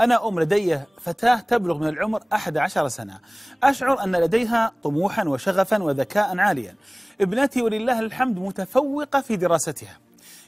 أنا أم لدي فتاة تبلغ من العمر 11 سنة. أشعر أن لديها طموحا وشغفا وذكاء عاليا. ابنتي ولله الحمد متفوقة في دراستها.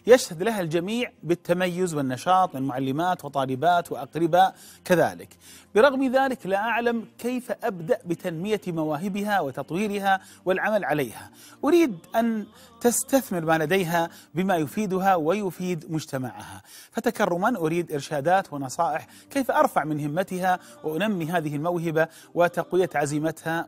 يشهد لها الجميع بالتميز والنشاط من معلمات وطالبات وأقرباء كذلك. برغم ذلك لا أعلم كيف أبدأ بتنمية مواهبها وتطويرها والعمل عليها. أريد أن تستثمر ما لديها بما يفيدها ويفيد مجتمعها. فتكرما أريد إرشادات ونصائح كيف أرفع من همتها وأنمي هذه الموهبة وتقوية عزيمتها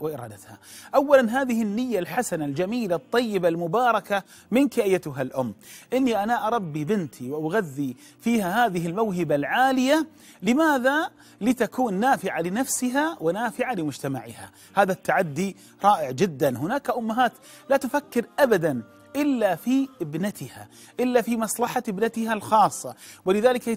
وإرادتها. أولا هذه النية الحسنة الجميلة الطيبة المباركة منك أيتها الأم. إني أنا أربي بنتي وأغذي فيها هذه الموهبة العالية لماذا؟ لتكون نافعة لنفسها ونافعة لمجتمعها. هذا التعدي رائع جدا. هناك أمهات لا تفكر أبدا إلا في ابنتها إلا في مصلحة ابنتها الخاصة ولذلك هي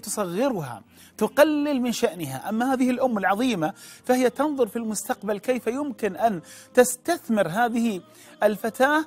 تصغرها تقلل من شأنها. أما هذه الأم العظيمة فهي تنظر في المستقبل كيف يمكن أن تستثمر هذه الفتاة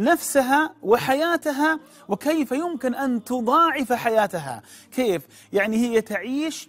نفسها وحياتها وكيف يمكن أن تضاعف حياتها؟ كيف؟ يعني هي تعيش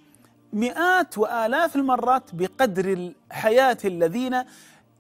مئات وآلاف المرات بقدر الحياة الذين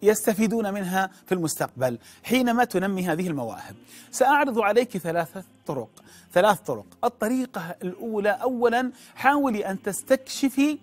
يستفيدون منها في المستقبل حينما تنمي هذه المواهب. سأعرض عليك ثلاثة طرق ثلاث طرق. الطريقة الأولى أولا حاولي أن تستكشفي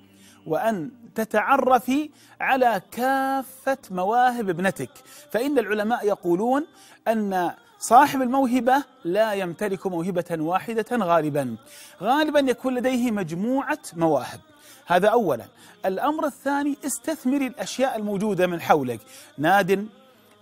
وأن تتعرفي على كافة مواهب ابنتك. فإن العلماء يقولون أن صاحب الموهبة لا يمتلك موهبة واحدة غالبا. غالبا يكون لديه مجموعة مواهب. هذا أولا. الأمر الثاني استثمري الأشياء الموجودة من حولك. ناد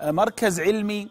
مركز علمي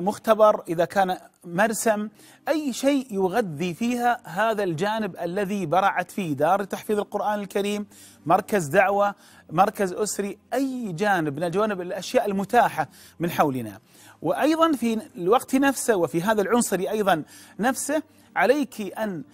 مختبر إذا كان مرسم أي شيء يغذي فيها هذا الجانب الذي برعت فيه دار تحفيظ القرآن الكريم مركز دعوة مركز أسري أي جانب من الجوانب الأشياء المتاحة من حولنا. وأيضا في الوقت نفسه وفي هذا العنصر أيضا نفسه عليك أن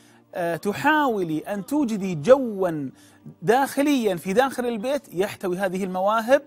تحاولي أن توجدي جوا داخليا في داخل البيت يحتوي هذه المواهب.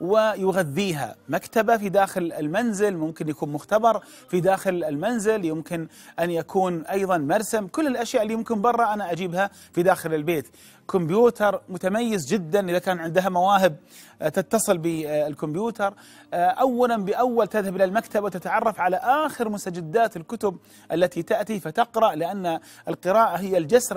ويغذيها. مكتبة في داخل المنزل ممكن يكون مختبر في داخل المنزل يمكن أن يكون أيضا مرسم. كل الأشياء اللي يمكن برا أنا أجيبها في داخل البيت. كمبيوتر متميز جدا إذا كان عندها مواهب تتصل بالكمبيوتر. أولا بأول تذهب إلى المكتبة وتتعرف على آخر مستجدات الكتب التي تأتي فتقرأ لأن القراءة هي الجسر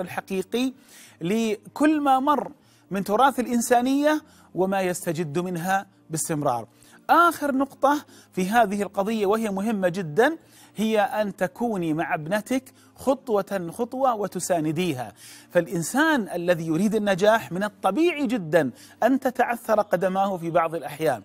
الحقيقي لكل ما مر. من تراث الإنسانية وما يستجد منها باستمرار. آخر نقطة في هذه القضية وهي مهمة جدا هي أن تكوني مع ابنتك خطوة خطوة وتسانديها. فالإنسان الذي يريد النجاح من الطبيعي جدا أن تتعثر قدماه في بعض الأحيان.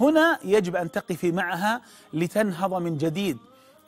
هنا يجب أن تقفي معها لتنهض من جديد.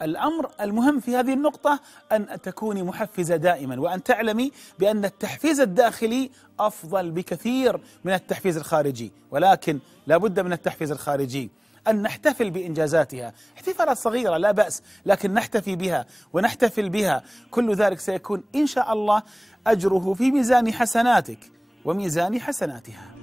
الأمر المهم في هذه النقطة أن تكوني محفزة دائما وأن تعلمي بأن التحفيز الداخلي أفضل بكثير من التحفيز الخارجي ولكن لا بد من التحفيز الخارجي. أن نحتفل بإنجازاتها. احتفالات صغيرة لا بأس لكن نحتفي بها ونحتفل بها. كل ذلك سيكون إن شاء الله أجره في ميزان حسناتك وميزان حسناتها.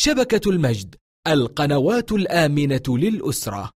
شبكة المجد القنوات الآمنة للأسرة.